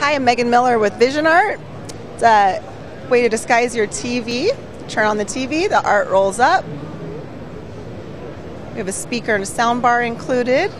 Hi, I'm Megan Miller with VisionArt. It's a way to disguise your TV. Turn on the TV, the art rolls up. We have a speaker and a sound bar included.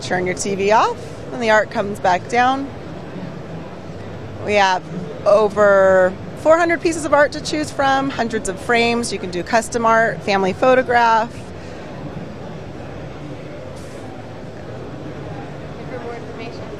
Turn your TV off, and the art comes back down. We have over 400 pieces of art to choose from, hundreds of frames. You can do custom art, family photograph.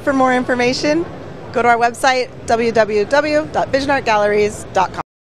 For more information. Go to our website www.visionartgalleries.com.